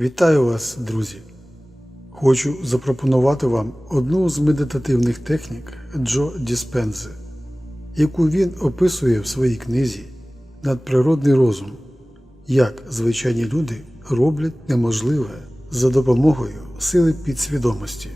Вітаю вас, друзі! Хочу запропонувати вам одну з медитативних технік Джо Діспензи, яку він описує в своїй книзі Надприродний розум, як звичайні люди роблять неможливе за допомогою сили підсвідомості.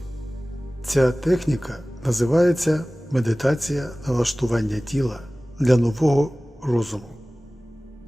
Ця техніка називається медитація налаштування тіла для нового розуму.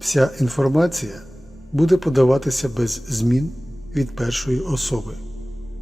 Вся інформація буде подаватися без змін від першої особи,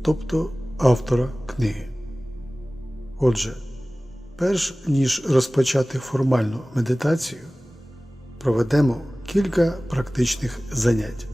тобто автора книги. Отже, перш ніж розпочати формальну медитацію, проведемо кілька практичних занять.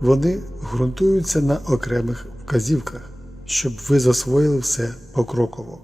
Вони ґрунтуються на окремих вказівках, щоб ви засвоїли все покроково.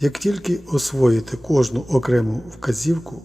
Як тільки освоїте кожну окрему вказівку,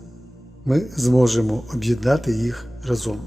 ми зможемо об'єднати їх разом.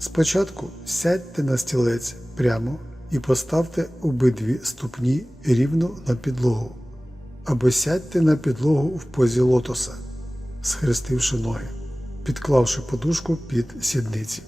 Спочатку сядьте на стілець прямо і поставте обидві ступні рівно на підлогу, або сядьте на підлогу в позі лотоса, схрестивши ноги, підклавши подушку під сідниці.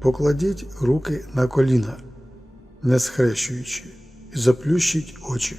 Покладіть руки на коліна, не схрещуючи, і заплющіть очі.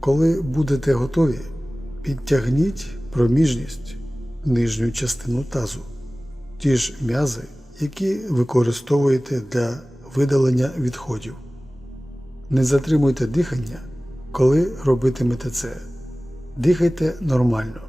Коли будете готові, підтягніть проміжність нижню частину тазу, ті ж м'язи, які використовуєте для видалення відходів. Не затримуйте дихання, коли робитимете це. Дихайте нормально.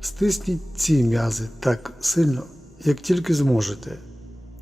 Стисніть ці м'язи так сильно, як тільки зможете,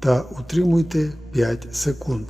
та утримуйте 5 секунд.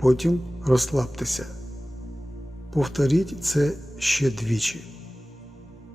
Потім розслабтеся. Повторіть це ще двічі.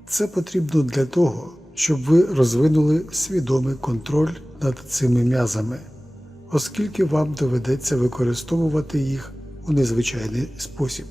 Це потрібно для того, щоб ви розвинули свідомий контроль над цими м'язами, оскільки вам доведеться використовувати їх у незвичайний спосіб.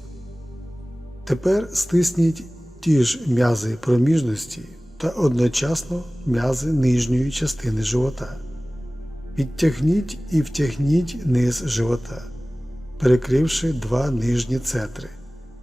Тепер стисніть ті ж м'язи проміжності та одночасно м'язи нижньої частини живота. Підтягніть і втягніть низ живота, перекривши два нижні центри,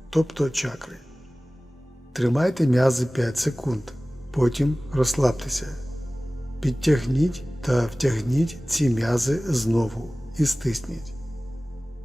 тобто чакри. Тримайте м'язи 5 секунд, потім розслабтеся. Підтягніть та втягніть ці м'язи знову і стисніть.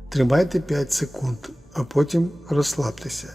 Тримайте 5 секунд, а потім розслабтеся.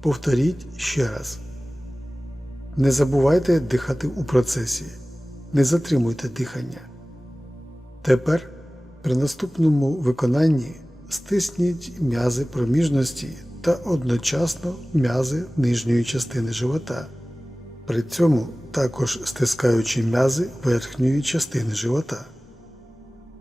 Повторіть ще раз. Не забувайте дихати у процесі. Не затримуйте дихання. Тепер при наступному виконанні стисніть м'язи проміжності та одночасно м'язи нижньої частини живота, при цьому також стискаючи м'язи верхньої частини живота.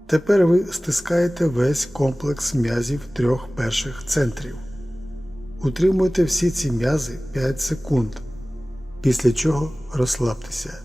Тепер ви стискаєте весь комплекс м'язів трьох перших центрів. Утримуйте всі ці м'язи 5 секунд, після чого розслабтеся.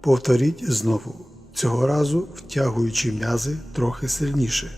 Повторіть знову, цього разу втягуючи м'язи трохи сильніше.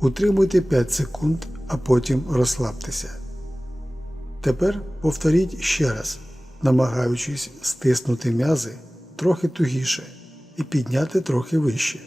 Утримуйте 5 секунд, а потім розслабтеся. Тепер повторіть ще раз, намагаючись стиснути м'язи трохи тугіше і підняти трохи вище.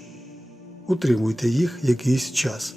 Утримуйте їх якийсь час,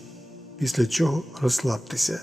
після чого розслабтеся.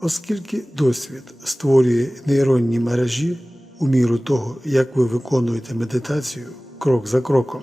Оскільки досвід створює нейронні мережі у міру того, як ви виконуєте медитацію крок за кроком,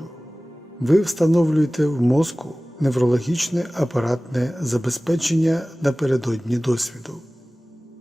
ви встановлюєте в мозку неврологічне апаратне забезпечення напередодні досвіду.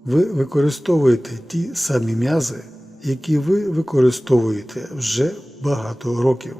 Ви використовуєте ті самі м'язи, які ви використовуєте вже багато років,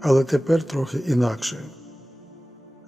але тепер трохи інакше.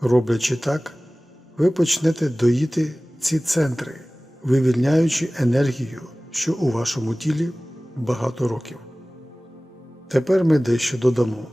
Роблячи так, ви почнете доїти ці центри, вивільняючи енергію, що у вашому тілі багато років. Тепер ми дещо додамо.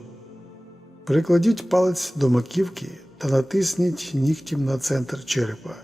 Прикладіть палець до маківки та натисніть нігтем на центр черепа,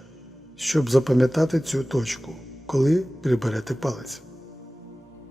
щоб запам'ятати цю точку, коли приберете палець.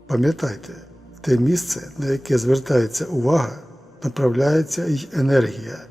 Пам'ятайте, те місце, на яке звертається увага, направляється й енергія,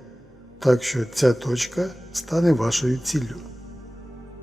так що ця точка стане вашою ціллю.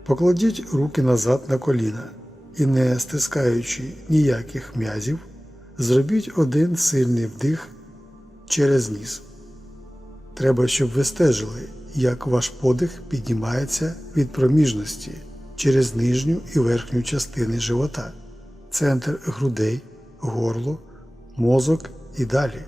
Покладіть руки назад на коліна і, не стискаючи ніяких м'язів, зробіть один сильний вдих через ніс. Треба, щоб ви стежили, як ваш подих піднімається від проміжності через нижню і верхню частини живота, центр грудей, горло, мозок і далі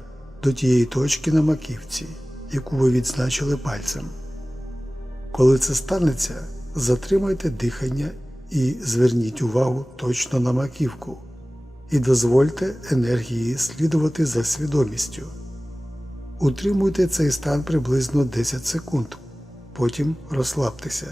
до тієї точки на маківці, яку ви відзначили пальцем. Коли це станеться, затримайте дихання і зверніть увагу точно на маківку і дозвольте енергії слідувати за свідомістю. Утримуйте цей стан приблизно 10 секунд, потім розслабтеся.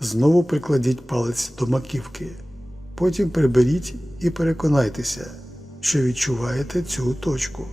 Знову прикладіть палець до маківки, потім приберіть і переконайтеся, що відчуваєте цю точку.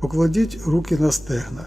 Покладіть руки на стегна.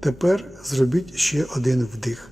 Тепер зробіть ще один вдих,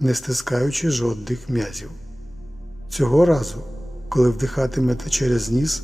не стискаючи жодних м'язів. Цього разу, коли вдихатимете через ніс,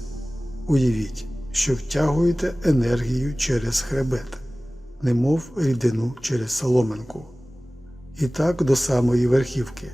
уявіть, що втягуєте енергію через хребет, немов рідину через соломинку. І так до самої верхівки.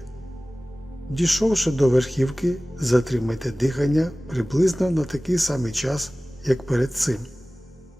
Дійшовши до верхівки, затримайте дихання приблизно на такий самий час, як перед цим,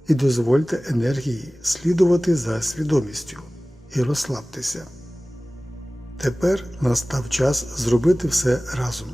і дозвольте енергії слідувати за свідомістю і розслабтеся. Тепер настав час зробити все разом.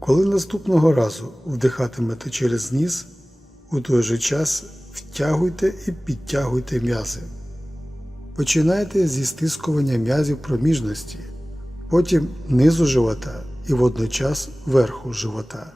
Коли наступного разу вдихатимете через ніс, у той же час втягуйте і підтягуйте м'язи. Починайте зі стискування м'язів проміжності, потім низу живота і водночас верху живота.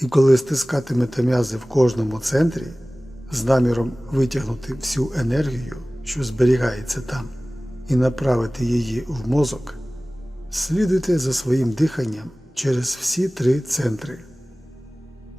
І коли стискатимете м'язи в кожному центрі з наміром витягнути всю енергію, що зберігається там, і направити її в мозок, слідуйте за своїм диханням через всі три центри.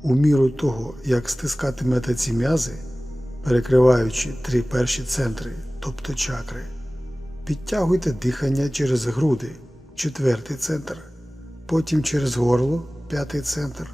У міру того, як стискатимете ці м'язи, перекриваючи три перші центри, тобто чакри, підтягуйте дихання через груди, четвертий центр, потім через горло, п'ятий центр,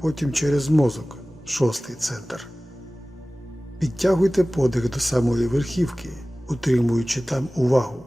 потім через мозок, шостий центр. Підтягуйте подих до самої верхівки, утримуючи там увагу.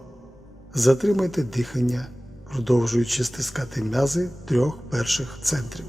Затримайте дихання, продовжуючи стискати м'язи трьох перших центрів.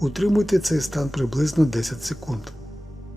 Утримуйте цей стан приблизно 10 секунд,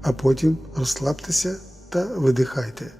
а потім розслабтеся та видихайте.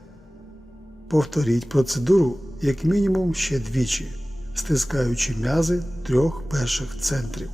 Повторіть процедуру як мінімум ще двічі, стискаючи м'язи трьох перших центрів,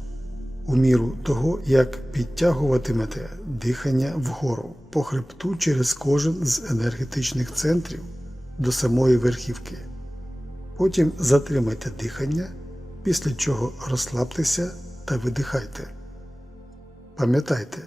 у міру того, як підтягуватимете дихання вгору по хребту через кожен з енергетичних центрів до самої верхівки. Потім затримайте дихання, після чого розслабтеся та видихайте. Пам'ятайте,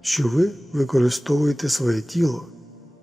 що ви використовуєте своє тіло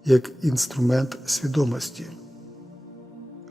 як інструмент свідомості.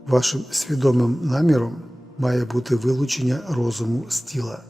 Вашим свідомим наміром має бути вилучення розуму з тіла.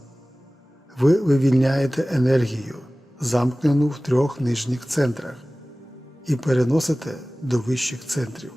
Ви вивільняєте енергію, замкнену в трьох нижніх центрах, і переносите до вищих центрів,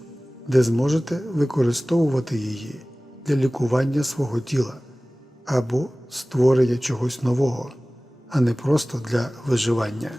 де зможете використовувати її для лікування свого тіла або створення чогось нового, а не просто для виживання.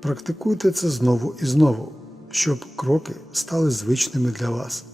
Практикуйте це знову і знову, щоб кроки стали звичними для вас.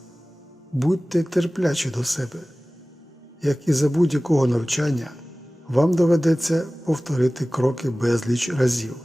Будьте терплячі до себе. Як і за будь-якого навчання, вам доведеться повторити кроки безліч разів,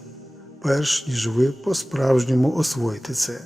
перш ніж ви по-справжньому освоїте це.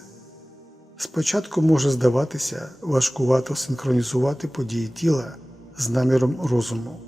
Спочатку може здаватися важкувато синхронізувати події тіла з наміром розуму.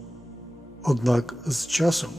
Однак з часом,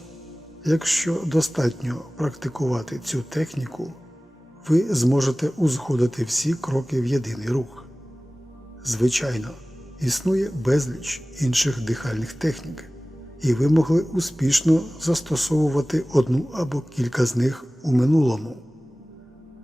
якщо достатньо практикувати цю техніку, ви зможете узгодити всі кроки в єдиний рух. Звичайно, існує безліч інших дихальних технік, і ви могли успішно застосовувати одну або кілька з них у минулому.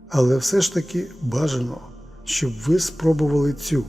Але все ж таки бажано, щоб ви спробували цю,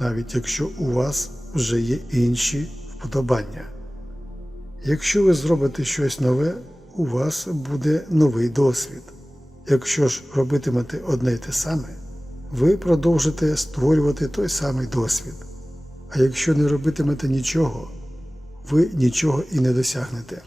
навіть якщо у вас вже є інші вподобання. Якщо ви зробите щось нове, у вас буде новий досвід. Якщо ж робитимете одне й те саме, ви продовжите створювати той самий досвід. А якщо не робитимете нічого, ви нічого і не досягнете.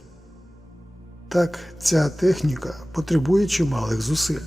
Так, ця техніка потребує чималих зусиль,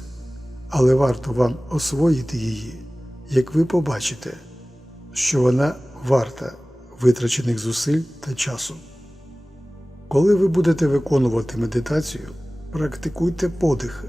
але варто вам освоїти її, як ви побачите, що вона варта витрачених зусиль та часу. Коли ви будете виконувати медитацію, практикуйте подихи,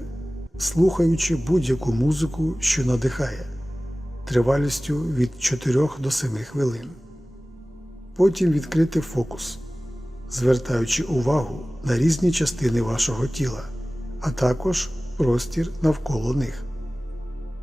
слухаючи будь-яку музику, що надихає, тривалістю від 4 до 7 хвилин. Потім відкрити фокус, звертаючи увагу на різні частини вашого тіла, а також простір навколо них.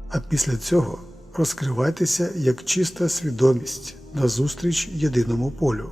А після цього розкривайтеся як чиста свідомість назустріч єдиному полю,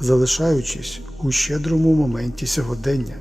залишаючись у щедрому моменті сьогодення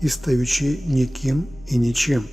і стаючи ніким і нічим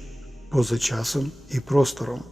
поза часом і простором.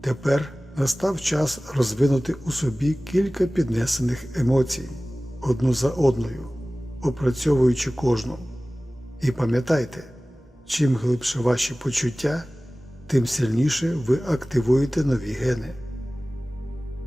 Тепер настав час розвинути у собі кілька піднесених емоцій одну за одною, опрацьовуючи кожну. І пам'ятайте, чим глибше ваші почуття, тим сильніше ви активуєте нові гени.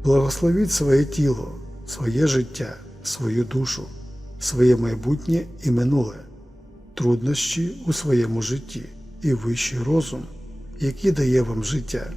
Благословіть своє тіло, своє життя, свою душу, своє майбутнє і минуле, труднощі у своєму житті і вищий розум, який дає вам життя.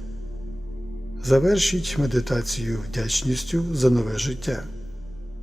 Завершіть медитацію вдячністю за нове життя,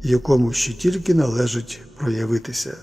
якому ще тільки належить проявитися.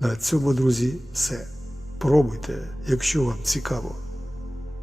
На цьому, друзі, все. Пробуйте, якщо вам цікаво.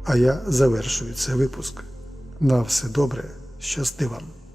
А я завершую цей випуск. На все добре, щасти вам!